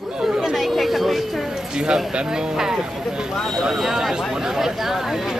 Can I take a picture? Do you have Venmo?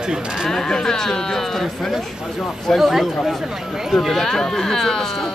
Can I get a picture with you after you finish? Oh, Thank I you. close mine, right? You finish too?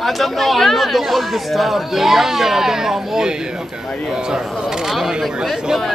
I don't know. I'm not the oldest star. The younger, I don't know. I'm old. Yeah, yeah, okay. Oh, the good one.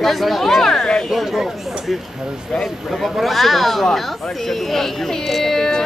There's more. Go, go. The paparazzi Wow, don't Nelsie. Thank you.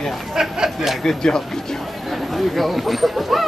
Yeah. Yeah, good job. Good job. There you go.